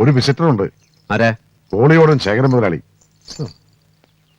ഒരു വിസിറ്റർ ഉണ്ട് ആരാ? കോളിയോടും ശേഖരൻ മുതലാളി.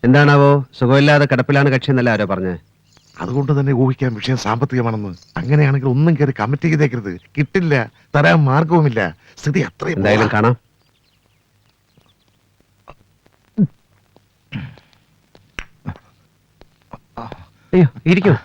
എന്താണാവോ? സുഖമില്ലാതെ കിടപ്പിലാണ് കക്ഷി എന്നല്ല ആരോ പറഞ്ഞേ? അതുകൊണ്ട് തന്നെ ഊഹിക്കാൻ വിഷയം സാമ്പത്തികമാണെന്ന്. അങ്ങനെയാണെങ്കിൽ ഒന്നും കയറി കമ്മിറ്റി ചെയ്തേക്കരുത്. കിട്ടില്ല തരാൻ മാർഗവുമില്ല. സ്ഥിതി അത്രയും എന്തായാലും കാണാം. അയ്യോ ഇരിക്കും.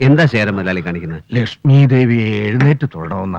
എന്താ ശേഖരൻ മുതലാളി കാണിക്കുന്നത്? ലക്ഷ്മി ദേവിയെ എഴുന്നേറ്റ് തൊഴണമെന്ന.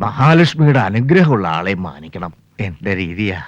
മഹാലക്ഷ്മിയുടെ അനുഗ്രഹമുള്ള ആളെ മാനിക്കണം. എന്റെ രീതിയാ.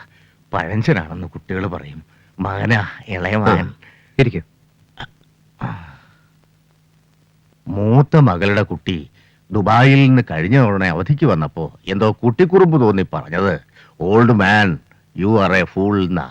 പഴഞ്ചനാണെന്ന് കുട്ടികൾ പറയും. മകനാ ഇളയ മകൻ ഇരിക്കും. മൂത്ത മകളുടെ കുട്ടി ദുബായിൽ നിന്ന് കഴിഞ്ഞ തവണ അവധിക്ക് വന്നപ്പോ എന്തോ കുട്ടിക്കുറുമ്പ് തോന്നി പറഞ്ഞത്. Old man you are a fool എന്നാ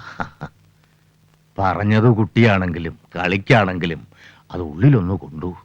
പറഞ്ഞത് കുട്ടിയാണെങ്കിലും കളിക്കാണെങ്കിലും അത് ഉള്ളിലൊന്ന് കൊണ്ടു.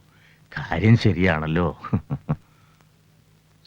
കാര്യം ശരിയാണല്ലോ.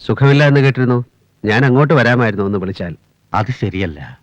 സുഖമില്ല എന്ന് കേട്ടിരുന്നു. ഞാൻ അങ്ങോട്ട് വരാമായിരുന്നു ഒന്ന് വിളിച്ചാൽ. അത് ശരിയല്ല.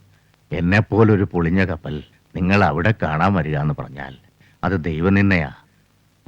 എന്നെ പോലൊരു പൊളിഞ്ഞ കപ്പൽ നിങ്ങൾ അവിടെ കാണാൻ വരിക എന്ന് പറഞ്ഞാൽ അത് ദൈവനിന്നയാ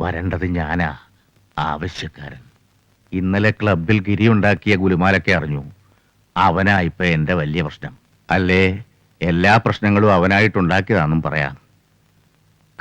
വരേണ്ടത് ഞാനാ ആവശ്യക്കാരൻ. ഇന്നലെ ക്ലബിൽ ഗിരി ഉണ്ടാക്കിയ ഗുലുമാലൊക്കെ അറിഞ്ഞു. അവനാ ഇപ്പൊ എന്റെ വലിയ പ്രശ്നം. അല്ലേ? എല്ലാ പ്രശ്നങ്ങളും അവനായിട്ടുണ്ടാക്കിയതാണെന്നും പറയാം.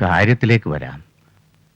കാര്യത്തിലേക്ക് വരാം.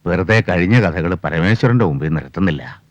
വെറുതെ കഴിഞ്ഞ കഥകൾ പരമേശ്വരന്റെ മുമ്പിൽ നിർത്തുന്നില്ല.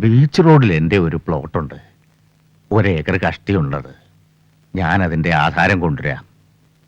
ബീച്ച് റോഡിൽ എന്റെ ഒരു പ്ലോട്ടുണ്ട് ഒരേക്കർ കഷ്ടിയുള്ളത്. ഞാനതിന്റെ ആധാരം കൊണ്ടുവരാം.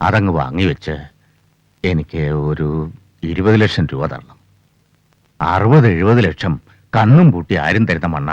അതങ്ങ് വാങ്ങി വെച്ച് എനിക്ക് ഒരു ഇരുപത് ലക്ഷം രൂപ തരണം. അറുപത് എഴുപത് ലക്ഷം കണ്ണും പൂട്ടി ആരും തരുന്ന മണ്ണ.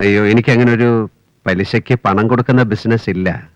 അയ്യോ എനിക്ക് അങ്ങനെ ഒരു പലിശയ്ക്ക് പണം കൊടുക്കുന്ന ബിസിനസ് ഇല്ല.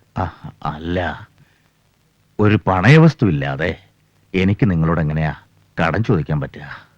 അല്ല. ഒരു പണയവസ്തു ഇല്ലാതെ എനിക്ക് നിങ്ങളോട് എങ്ങനെയാ കടം ചോദിക്കാൻ പറ്റുക.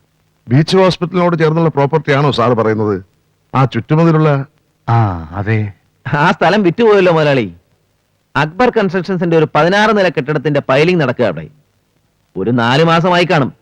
ബീച്ച് ഹോസ്പിറ്റലിനോട് ചേർന്നുള്ള പ്രോപ്പർട്ടി ആണോ സാർ പറയുന്നത്? ആ ചുറ്റുമതിലുള്ള ആ അതെ. ആ സ്ഥലം വിറ്റുപോയല്ലോ മുതലാളി. അക്ബർ കൺസ്ട്രക്ഷൻസിന്റെ ഒരു പതിനാറ് നില കെട്ടിടത്തിന്റെ പൈലിംഗ് നടക്കുക അവിടെ. ഒരു നാല് മാസമായി കാണും.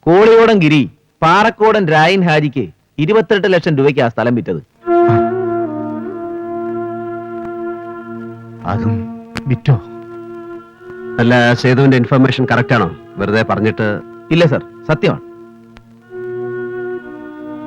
കോളിയോടൻ ഗിരി പാറക്കോടൻ രായൻ ഹാജിക്ക് ഇരുപത്തെട്ട് ലക്ഷം രൂപയ്ക്ക് ആ സ്ഥലം വിറ്റത്. അതും വിറ്റോ? അല്ല സേതുവിന്റെ ഇൻഫർമേഷൻ കറക്റ്റ് ആണോ? വെറുതെ പറഞ്ഞിട്ട് ഇല്ല സർ. സത്യമാണ്.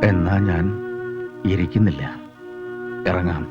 എന്നാ ഞാൻ ഇരിക്കുന്നില്ല. ഇറങ്ങാം.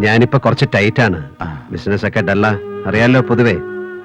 ഞാനിപ്പോ കുറച്ച് ടൈറ്റ് ആണ് ബിസിനസ് ഒക്കെ ഡല്ല അറിയാലോ പൊതുവേ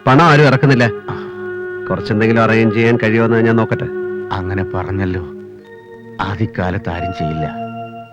പണം ആരും ഇറക്കുന്നില്ല. കുറച്ചെന്തെങ്കിലും അറേഞ്ച് ചെയ്യാൻ കഴിയുമെന്ന് ഞാൻ നോക്കട്ടെ. അങ്ങനെ പറഞ്ഞല്ലോ. ആദ്യകാലത്ത് ആരും ചെയ്യില്ല.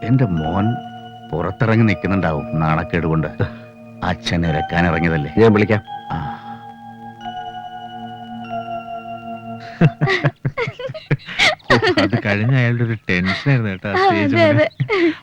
എന്റെ മോൻ പുറത്തിറങ്ങി നിൽക്കുന്നുണ്ടാവും നാണക്കേട് കൊണ്ട്. അച്ഛൻ ഇറക്കാൻ ഇറങ്ങിയതല്ലേ? ഞാൻ വിളിക്കാം. അത് കഴിഞ്ഞ അയാളുടെ ഒരു ടെൻഷൻ ആയിരുന്നു കേട്ടോ ആ, അതെ, അതെ.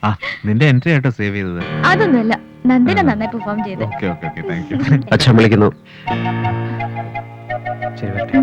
ആ നിന്റെ എൻട്രി ആട്ടോ സേവ് ചെയ്തത്? അതൊന്നുമല്ല. നന്ദിന. നന്നായി പെർഫോം ചെയ്ത്. Okay okay okay thank you അച്ഛൻ വിളിക്കുന്നു. ശരി വരട്ടെ.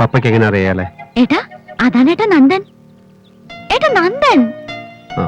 പപ്പയ്ക്ക് എങ്ങനെ അറിയാലേ ഏട്ടാ അതാണ് ഏട്ടാ നന്ദൻ. ഏട്ടാ നന്ദൻ. ആ.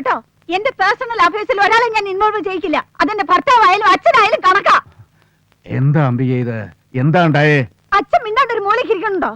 കേട്ടോ? എന്റെ പേഴ്സണൽ അഫയേഴ്സിൽ ഒരാളെ ഞാൻ ഇൻവോൾവ് ചെയ്യിക്കില്ല. അതെന്റെ ഭർത്താവായാലും അച്ഛനായാലും കണക്കാ. എന്താ അമ്പിക ഇത് എന്താ ഉണ്ടായേ? അച്ഛൻ മിണ്ടാണ്ട് ഒരു മൂലയ്ക്ക് ഇരിക്കണുണ്ടോ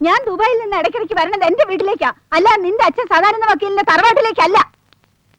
ഞാൻ ദുബായിൽ നിന്ന് ഇടയ്ക്കിടയ്ക്ക് വരണത് എന്റെ വീട്ടിലേക്കാ. അല്ല നിന്റെ അച്ഛൻ സാധാരണ വക്കീലിന്റെ തറവാട്ടിലേക്കല്ല.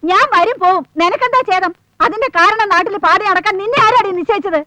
ഞാൻ വരും പോവും. നിനക്കെന്താ ഛേദം? അതിന്റെ കാരണം നാട്ടിൽ പാതി അടക്കാൻ നിന്നെ ആരാടി നിശ്ചയിച്ചത്?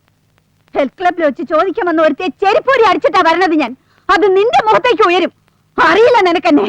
ഹെൽത്ത് ക്ലബിൽ വെച്ച് ചോദിക്കാമെന്ന് ഒരുത്തെ ചെരിപ്പൂരി അടിച്ചിട്ടാ വരണത് ഞാൻ. അത് നിന്റെ മുഖത്തേക്ക് ഉയരും. അറിയില്ല നിനക്കെന്നെ.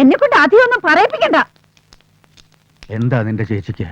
എന്നെ കൊണ്ട് അധികം ഒന്നും പറയിപ്പിക്കണ്ട. എന്താ നിന്റെ ചേച്ചിക്ക്?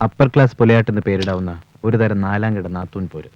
അപ്പർ ക്ലാസ് പുലയാട്ടെന്ന് പേരിടാവുന്ന ഒരു തരം നാലാം കിട നാത്തൂൻ പോര്.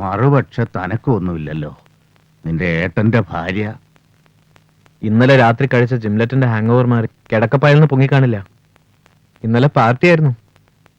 മറുപക്ഷ തനക്കൊന്നുമില്ലല്ലോ നിന്റെ ഏട്ടന്റെ ഭാര്യ. ഇന്നലെ രാത്രി കഴിച്ച ജിംലറ്റിന്റെ ഹാങ് ഓവർ മാറി കിടക്കപ്പായിൽ നിന്ന് പൊങ്ങിക്കാണില്ല. ഇന്നലെ പാർട്ടി ആയിരുന്നു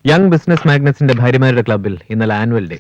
യങ് ബിസിനസ് മാഗ്നസിന്റെ ഭാര്യമാരുടെ ക്ലബിൽ ഇന്നലെ ആനുവൽ ഡേ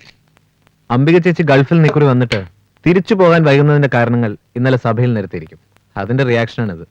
അംബിക ചേച്ചി ഗൾഫിൽ നിക്കുറി വന്നിട്ട് തിരിച്ചു പോകാൻ വൈകുന്നതിന്റെ കാരണങ്ങൾ ഇന്നലെ സഭയിൽ നിരത്തിയിരിക്കും. അതിന്റെ റിയാക്ഷനാണിത്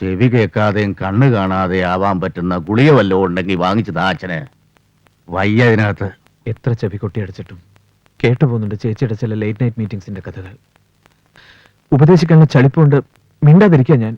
ചെവി കേൾക്കാതെയും കണ്ണ് കാണാതെ ആവാൻ പറ്റുന്ന ഗുളിക വല്ലതും ഉണ്ടെങ്കിൽ വാങ്ങിച്ചത് അച്ഛനെ. വയ്യ അതിനകത്ത്. എത്ര ചെവി കൊട്ടി കേട്ടു കേട്ടുപോകുന്നുണ്ട് ചേച്ചിയുടെ ചില ലേറ്റ് നൈറ്റ് മീറ്റിംഗ്സിന്റെ കഥകൾ. ഉപദേശിക്കാനുള്ള ചളിപ്പുണ്ട്. മിണ്ടാതിരിക്കുക ഞാൻ.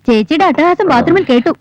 ചേച്ചിയുടെ അട്ടഹാസം ബാത്റൂമിൽ കേട്ടു.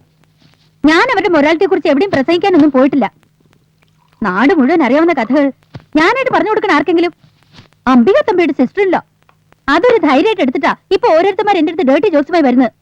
ഞാൻ അവരുടെ മൊറാലിറ്റിയെ കുറിച്ച് എവിടെയും പ്രസംഗിക്കാനൊന്നും പോയിട്ടില്ല. നാട് മുഴുവൻ അറിയാവുന്ന കഥകൾ ഞാനായിട്ട് പറഞ്ഞു കൊടുക്കണ ആർക്കെങ്കിലും? അംബിക തമ്പിയുടെ സിസ്റ്റർ ഇല്ല അതൊരു ധൈര്യമായിട്ട് എടുത്തിട്ടാ ഇപ്പൊ ഓരോരുത്തമാർ എന്റെ അടുത്ത് ഡേട്ടി ജോസുമായി വരുന്നത്.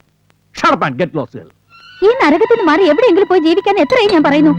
ഈ നരകത്തിൽ നിന്ന് മാറി എവിടെയെങ്കിലും പോയി ജീവിക്കാൻ എത്രയും ഞാൻ പറയുന്നു?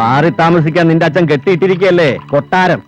മാറി താമസിക്കാൻ നിന്റെ അച്ഛൻ കെട്ടിയിട്ടിരിക്കല്ലേ കൊട്ടാരം.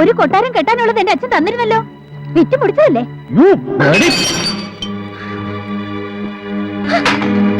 ഒരു കൊട്ടാരം കെട്ടാനുള്ളത് എന്റെ അച്ഛൻ തന്നിരുന്നല്ലോ. വിറ്റ് 啊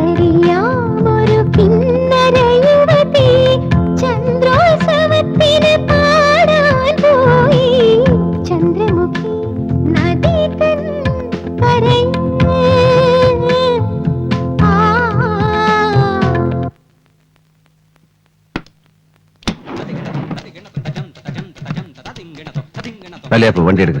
കല്യാപ്പ് വണ്ടി എടുക്ക.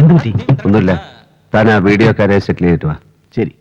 എന്ത് പറ്റി? ഒന്നുമില്ല. താനാ വീഡിയോ കാര്യം സെറ്റിൽ ചെയ്തിട്ട് വാ. ശരി.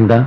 എന്താ?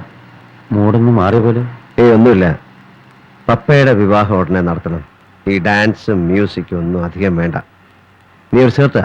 മൂടൊന്നും മാറിയ പോലെ? ഏ ഒന്നുമില്ല. പപ്പയുടെ വിവാഹം ഉടനെ നടത്തണം. ഈ ഡാൻസും മ്യൂസിക്കും ഒന്നും അധികം വേണ്ട. നീ ഒരു ചേർത്താ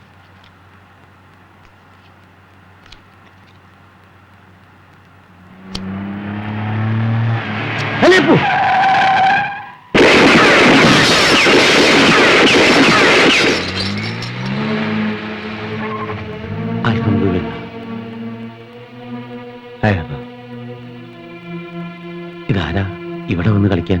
ഇതാരാ? ഇവിടെ വന്ന് കളിക്കാൻ?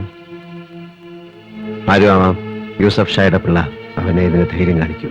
ആരും ആവാം. യൂസഫ് ഷായുടെ പിള്ള. അവനെ ഇതിന് ധൈര്യം കാണിക്കൂ.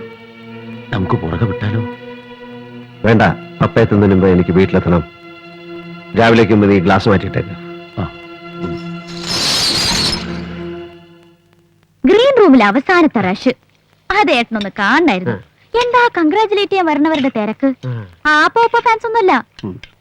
നമുക്ക് പുറകെ വിട്ടാലോ? വേണ്ട. പപ്പ എത്തുന്നതിന് മുമ്പ് എനിക്ക് വീട്ടിലെത്തണം. രാവിലേക്ക് മുമ്പ് നീ ഗ്ലാസ് മാറ്റിയിട്ടേക്ക്. ഗ്രീൻ റൂമിൽ അവസാനത്തെ റഷ്. അത് ഏട്ടനൊന്ന് കാണണായിരുന്നു. എന്താ കൺഗ്രാചുലേറ്റ് ചെയ്യാൻ വരണവരുടെ തിരക്ക്? ആ പോപ്പ ഫാൻസ് ഒന്നുമല്ല.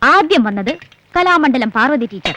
ആദ്യം വന്നത് കലാമണ്ഡലം പാർവതി ടീച്ചർ.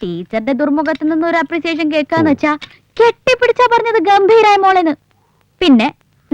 ടീച്ചറുടെ ദുർമുഖത്ത് നിന്ന് ഒരു അപ്രീസിയേഷൻ കേൾക്കാന്ന് വെച്ചാ കെട്ടിപ്പിടിച്ചാ പറഞ്ഞത് ഗംഭീരായ മോളെന്ന്. പിന്നെ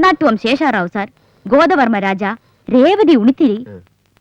നട്ടുവം Sesharao sir Godavarma Raja Revathi Unnithiri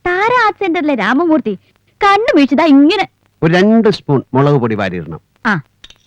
Tara art centre Ramamoorthy കണ്ണു വീഴ്ചതാ ഇങ്ങനെ. ഒരു രണ്ട് സ്പൂൺ മുളക് പൊടി വാരിയിടണം. ആ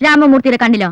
രാമമൂർത്തിയുടെ കണ്ണിലോ?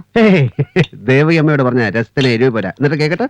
ദേവിയമ്മയോട് പറഞ്ഞ രസത്തിന് എരിവ് പോരാ. എന്നിട്ട് കേക്കട്ടെ?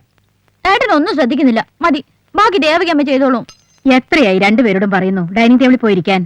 ഏട്ടൻ ഒന്നും ശ്രദ്ധിക്കുന്നില്ല. മതി ബാക്കി ദേവകിയമ്മ ചെയ്തോളൂ. എത്രയായി രണ്ടുപേരോടും പറയുന്നു ഡൈനിങ് ടേബിളിൽ പോയിരിക്കാൻ?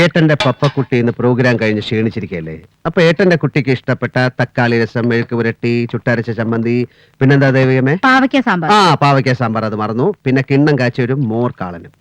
ഏട്ടന്റെ പപ്പക്കുട്ടി ഇന്ന് പ്രോഗ്രാം കഴിഞ്ഞ് ക്ഷീണിച്ചിരിക്കല്ലേ അപ്പൊ ഏട്ടന്റെ കുട്ടിക്ക് ഇഷ്ടപ്പെട്ട തക്കാളി രസം മെഴുക്ക് പുരട്ടി ചുട്ടരച്ച ചമ്മന്തി പിന്നെന്താ ദേവികമേ പാവയ്ക്ക സാമ്പാർ. ആ പാവയ്ക്ക സാമ്പാർ അത് മറന്നു. പിന്നെ കിണ്ണം കാച്ചൊരു കാളനും.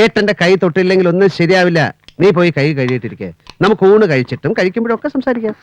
ഏട്ടന്റെ കൈ തൊട്ടില്ലെങ്കിൽ ഒന്നും ശരിയാവില്ല. നീ പോയി കൈ കഴിയിട്ടിരിക്കെ നമുക്ക് ഊണ് കഴിച്ചിട്ടും കഴിക്കുമ്പോഴൊക്കെ സംസാരിക്കാം.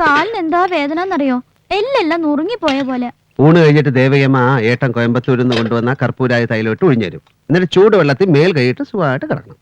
കാലിന് എന്താ വേദന എന്നറിയോ എല്ലെല്ലാം നുറുങ്ങിപ്പോയ പോലെ. ഊണ് കഴിഞ്ഞിട്ട് ദേവയമ്മ ഏട്ടൻ കോയമ്പത്തൂരിൽ നിന്ന് കൊണ്ടുവന്ന കർപ്പൂരായ തൈലോട്ട് ഒഴിഞ്ഞു എന്നിട്ട് ചൂടുവെള്ളത്തിൽ മേൽ കൈയിട്ട് സുഖമായിട്ട് കിടക്കണം.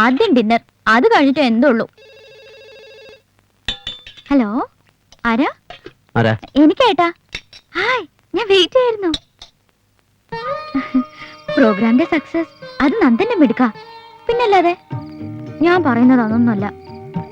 ആദ്യം ഡിന്നർ അത് കഴിഞ്ഞിട്ട് എന്തുള്ളൂ ഹലോ? ആരാ? ആരാ? എനിക്കേട്ടാ ഹായ് ഞാൻ വെയിറ്റ് ചെയ്യായിരുന്നു. പ്രോഗ്രാമിന്റെ സക്സസ് അത് നന്ദന്റെ മിടുക്ക. പിന്നല്ലാതെ ഞാൻ പറയുന്നത് അതൊന്നുമല്ല.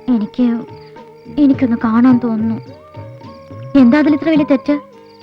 എനിക്ക് എനിക്കൊന്ന് കാണാൻ തോന്നുന്നു. എന്താ അതിൽ ഇത്ര വലിയ തെറ്റ്?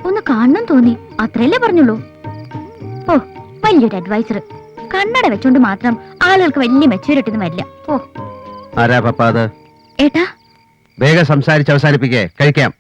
ഒന്ന് കാണണം തോന്നി. അത്രയല്ലേ പറഞ്ഞുള്ളൂ. ഓ വലിയൊരു അഡ്വൈസർ കണ്ണട വെച്ചോണ്ട് മാത്രം ആളുകൾക്ക് വലിയ മെച്ചൂരിറ്റി ഒന്നും വരില്ല. ഓ ആരാ പപ്പ അത്? ഏട്ടാ? വേഗം സംസാരിച്ച് അവസാനിപ്പിക്കേ. കഴിക്കാം.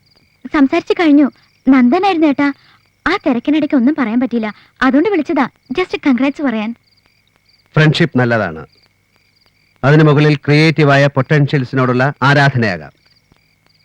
സംസാരിച്ചു കഴിഞ്ഞു. നന്ദനായിരുന്നു ഏട്ടാ. ആ തിരക്കിനിടയ്ക്ക് ഒന്നും പറയാൻ പറ്റിയില്ല. അതുകൊണ്ട് വിളിച്ചതാ. ജസ്റ്റ് കൺഗ്രാറ്റ്സ് പറയാൻ. ഫ്രണ്ട്ഷിപ്പ് നല്ലതാണ്. അതിനു മുകളിൽ ക്രിയേറ്റീവായ പൊട്ടൻഷ്യൽസിനോടുള്ള ആരാധനയാകാം.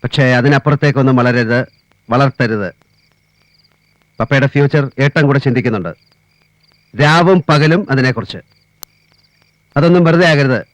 പക്ഷേ അതിനപ്പുറത്തേക്കൊന്നും വളരരുത് വളർത്തരുത്. പപ്പയുടെ ഫ്യൂച്ചർ ഏട്ടം കൂടെ ചിന്തിക്കുന്നുണ്ട്. രാവും പകലും അതിനെക്കുറിച്ച്. അതൊന്നും വെറുതെ ആകരുത്.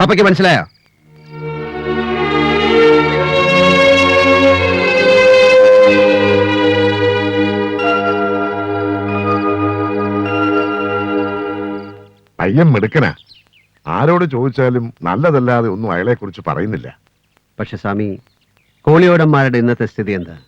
പപ്പയ്ക്ക് മനസ്സിലായോ? പയ്യൻ മിടുക്കനാ. ആരോട് ചോദിച്ചാലും നല്ലതല്ലാതെ ഒന്നും അയാളെ കുറിച്ച് പറയുന്നില്ല. പക്ഷെ സ്വാമി കോളിയോടന്മാരുടെ ഇന്നത്തെ സ്ഥിതി എന്താ?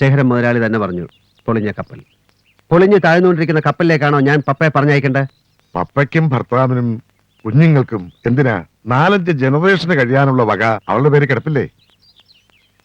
ശേഖരം മുതലാളി തന്നെ പറഞ്ഞു പൊളിഞ്ഞ കപ്പൽ. പൊളിഞ്ഞ് താഴ്ന്നുകൊണ്ടിരിക്കുന്ന കപ്പലിലേക്കാണോ ഞാൻ പപ്പയെ പറഞ്ഞയക്കേണ്ടത്? പപ്പയ്ക്കും ഭർത്താവിനും കുഞ്ഞുങ്ങൾക്കും എന്തിനാ നാലഞ്ച് ജനറേഷന് കഴിയാനുള്ള വക? അവളുടെ പേര് കിടപ്പില്ലേ?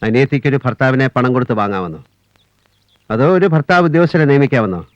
അനിയത്തിക്കൊരു ഭർത്താവിനെ പണം കൊടുത്ത് വാങ്ങാമെന്നോ? അതോ ഒരു ഭർത്താവ് ഉദ്യോഗസ്ഥരെ നിയമിക്കാമെന്നോ?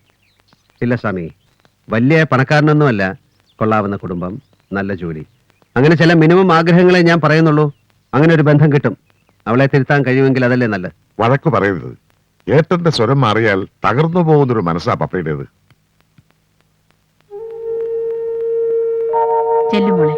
ഇല്ല സ്വാമി. വലിയ പണക്കാരനൊന്നുമല്ല. കൊള്ളാവുന്ന കുടുംബം നല്ല ജോലി. അങ്ങനെ ചില മിനിമം ആഗ്രഹങ്ങളെ ഞാൻ പറയുന്നുള്ളൂ. അങ്ങനെ ഒരു ബന്ധം കിട്ടും. അവളെ തിരുത്താൻ കഴിയുമെങ്കിൽ അതല്ലേ നല്ലത്. വഴക്ക് പറയരുത്. ഏട്ടന്റെ സ്വരം മാറിയാൽ തകർന്നു പോകുന്നൊരു മനസ്സാ പപ്പയുടേത്. ചെല്ലുമോളെ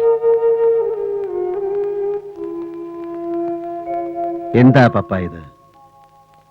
എന്താ പപ്പ ഇത്?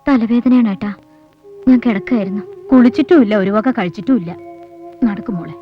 തലവേദനയാണ് ഏട്ടാ. ഞാൻ കിടക്കായിരുന്നു. കുളിച്ചിട്ടുമില്ല ഒരു വക കഴിച്ചിട്ടുമില്ല. നടക്കുമോളെ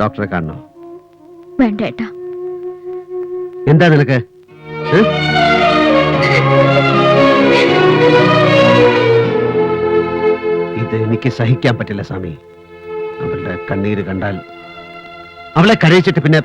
ഡോക്ടറെ കാണണോ? വേണ്ട ഏട്ടാ. എന്താ നിനക്ക്? ഏ? എനിക്ക് സഹിക്കാൻ പറ്റില്ല സ്വാമി. അവളുടെ കണ്ണീര് കണ്ടാൽ അവളെ കരയിച്ചിട്ട് പിന്നെ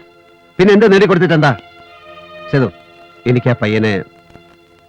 പിന്നെ എന്താ നേടി കൊടുത്തിട്ടെന്താ സേതു എനിക്ക് ആ പയ്യനെ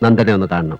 നന്ദനെ ഒന്ന് കാണണം.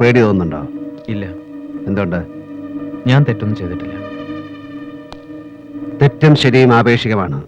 പേടി തോന്നുന്നുണ്ടോ? ഇല്ല. എന്തുകൊണ്ട്? ഞാൻ തെറ്റൊന്നും ചെയ്തിട്ടില്ല. തെറ്റും ശരിയും ആപേക്ഷികമാണ്.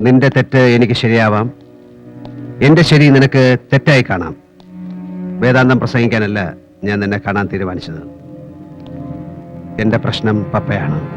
നിന്റെ തെറ്റ് എനിക്ക് ശരിയാവാം. എന്റെ ശരി നിനക്ക് തെറ്റായി കാണാം. വേദാന്തം പ്രസംഗിക്കാനല്ല ഞാൻ നിന്നെ കാണാൻ തീരുമാനിച്ചത്. എന്റെ പ്രശ്നം പപ്പയാണ്.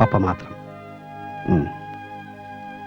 പപ്പ മാത്രം.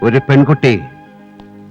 ഒരു പെൺകുട്ടി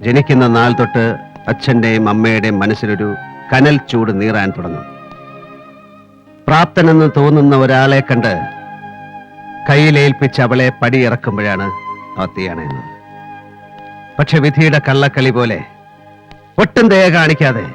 ജനിക്കുന്ന നാൾ തൊട്ട് അച്ഛന്റെയും അമ്മയുടെയും മനസ്സിലൊരു കനൽ ചൂട് നീറാൻ തുടങ്ങും. പ്രാപ്തനെന്ന് തോന്നുന്ന ഒരാളെ കണ്ട് കയ്യിലേൽപ്പിച്ച് അവളെ പടിയിറക്കുമ്പോഴാണ് തീയണയുന്നത് പക്ഷെ വിധിയുടെ കള്ളക്കളി പോലെ ഒട്ടും ദയ കാണിക്കാതെ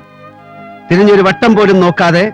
തിരിഞ്ഞൊരു വട്ടം പോലും നോക്കാതെ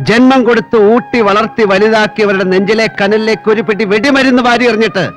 ജന്മം കൊടുത്ത് ഊട്ടി വളർത്തി വലുതാക്കിയവരുടെ നെഞ്ചിലെ കനലിലേക്ക് ഒരു പെട്ടി വെടിമരുന്ന് വാരി എറിഞ്ഞിട്ട്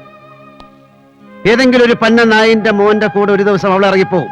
ഏതെങ്കിലും ഒരു പന്ന നായിന്റെ മോന്റെ കൂടെ ഒരു ദിവസം അവൾ ഇറങ്ങിപ്പോവും.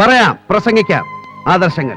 പറയാം പ്രസംഗിക്കാം. ആദർശങ്ങൾ.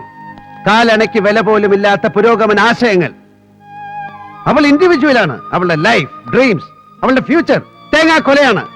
കാലണയ്ക്ക് വില പോലും ഇല്ലാത്ത പുരോഗമന ആശയങ്ങൾ. അവൾ ഇൻഡിവിജ്വലാണ് അവളുടെ ലൈഫ് ഡ്രീംസ് അവളുടെ ഫ്യൂച്ചർ തേങ്ങാ കൊലയാണ്.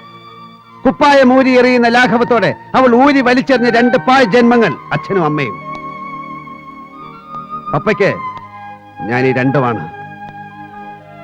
കുപ്പായ മൂരി എറിയുന്ന ലാഘവത്തോടെ അവൾ ഊരി വലിച്ചെറിഞ്ഞ രണ്ട് പായ് ജന്മങ്ങൾ അച്ഛനും അമ്മയും. പപ്പയ്ക്ക് ഞാൻ ഈ രണ്ടുമാണ്.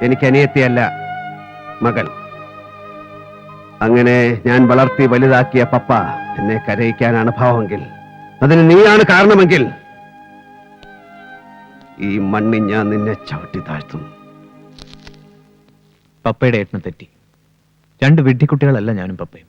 എനിക്ക് അനിയത്തിയല്ല മകൾ. അങ്ങനെ ഞാൻ വളർത്തി വലുതാക്കിയ പപ്പ എന്നെ കരയിക്കാനാണ് ഭാവമെങ്കിൽ അതിന് നീയാണ് കാരണമെങ്കിൽ ഈ മണ്ണിൽ ഞാൻ നിന്നെ ചവിട്ടി താഴ്ത്തും. പപ്പയുടെ ഏട്ടന് തെറ്റി. രണ്ട് വിഡ്ഢിക്കുട്ടികളല്ല ഞാനും പപ്പയും.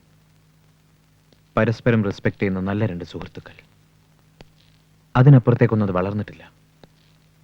പരസ്പരം റെസ്പെക്ട് ചെയ്യുന്ന നല്ല രണ്ട് സുഹൃത്തുക്കൾ. അതിനപ്പുറത്തേക്കൊന്നും അത് വളർന്നിട്ടില്ല.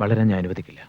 വളരാൻ ഞാൻ അനുവദിക്കില്ല.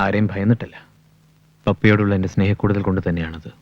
ആരെയും ഭയന്നിട്ടല്ല. പപ്പയോടുള്ള എന്റെ സ്നേഹക്കൂടുതൽ കൊണ്ട് തന്നെയാണത്.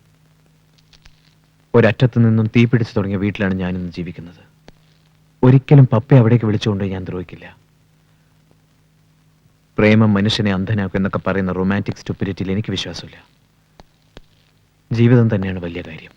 ഒരറ്റത്ത് നിന്നും തീ പിടിച്ചു തുടങ്ങിയ വീട്ടിലാണ് ഞാനിന്ന് ജീവിക്കുന്നത്. ഒരിക്കലും പപ്പയെ അവിടേക്ക് വിളിച്ചുകൊണ്ട് ഞാൻ ദ്രോഹിക്കില്ല. പ്രേമം മനുഷ്യനെ അന്ധനാക്കും എന്നൊക്കെ പറയുന്ന റൊമാന്റിക് സ്റ്റുപ്പിരിറ്റിയിൽ എനിക്ക് വിശ്വാസമില്ല. ജീവിതം തന്നെയാണ് വലിയ കാര്യം.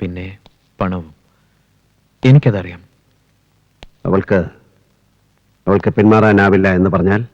പിന്നെ പണവും. എനിക്കതറിയാം. അവൾക്ക് അവൾക്ക് പിന്മാറാനാവില്ല എന്ന് പറഞ്ഞാൽ?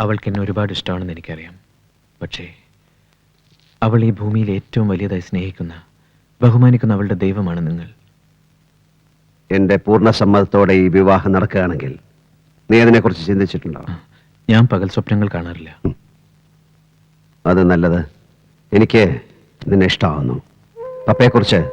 അവൾക്ക് എന്നെ ഒരുപാട് ഇഷ്ടമാണെന്ന് എനിക്കറിയാം. പക്ഷേ അവൾ ഈ ഭൂമിയിൽ ഏറ്റവും വലിയതായി സ്നേഹിക്കുന്ന ബഹുമാനിക്കുന്ന അവളുടെ ദൈവമാണ് നിങ്ങൾ. എന്റെ പൂർണ സമ്മതത്തോടെ ഈ വിവാഹം നടക്കുകയാണെങ്കിൽ നീ അതിനെക്കുറിച്ച് ചിന്തിച്ചിട്ടുണ്ടോ? ഞാൻ പകൽ സ്വപ്നങ്ങൾ കാണാറില്ല. അത് നല്ലത്. എനിക്ക് നിന്നെ ഇഷ്ടമാവുന്നു പപ്പയെക്കുറിച്ച്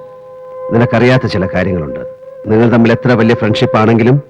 നിനക്കറിയാത്ത ചില കാര്യങ്ങളുണ്ട്. നിങ്ങൾ തമ്മിൽ എത്ര വലിയ ഫ്രണ്ട്ഷിപ്പ് ആണെങ്കിലും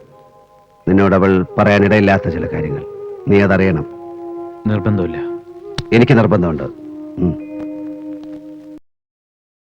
നിന്നോട് അവൾ പറയാനിടയില്ലാത്ത ചില കാര്യങ്ങൾ. നീ അതറിയണം. നിർബന്ധമില്ല. എനിക്ക് നിർബന്ധമുണ്ട്.